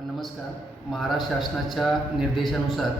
नमस्कार. महाराष्ट्र शासनाच्या निर्देशानुसार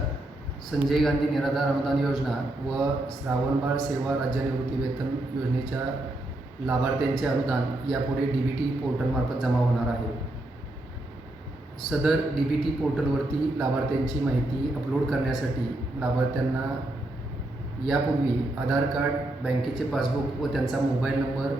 संजय गांधी निराधार अनुदान योजना व श्रावणबाळ सेवा राज्य निवृत्ती वेतन योजनेच्या लाभार्थ्यांचे अनुदान यापुढे डी बी टी पोर्टलमार्फत जमा होणार आहे. सदर डी बी टी पोर्टलवरती लाभार्थ्यांची माहिती अपलोड करण्यासाठी लाभार्थ्यांना यापूर्वी आधार कार्ड बँकेचे पासबुक व त्यांचा मोबाईल नंबर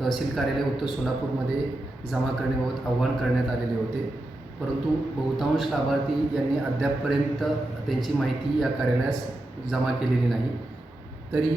तहसील कार्यालय उत्तर सोलापूरमध्ये जमा करण्याबाबत आवाहन करण्यात आलेले होते. परंतु बहुतांश लाभार्थी यांनी अद्यापपर्यंत त्यांची माहिती या कार्यालयास जमा केलेली नाही. तरी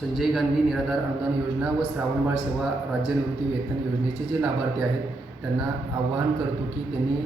संजय गांधी निराधार अनुदान योजना व श्रावणबाळ सेवा राज्य निवृत्ती वेतन योजनेचे जे लाभार्थी आहेत त्यांना आवाहन करतो की त्यांनी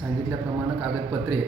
सांगितल्याप्रमाणे कागदपत्रे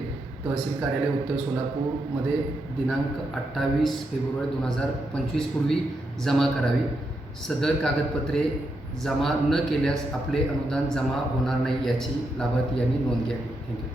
तहसील कार्यालय उत्तर सोलापूरमध्ये दिनांक अठ्ठावीस फेब्रुवारी दोन हजार पंचवीसपूर्वी जमा करावी. सदर कागदपत्रे जमा न केल्यास आपले अनुदान जमा होणार नाही याची लाभार्थी यांनी नोंद घ्यावी थँक्यू.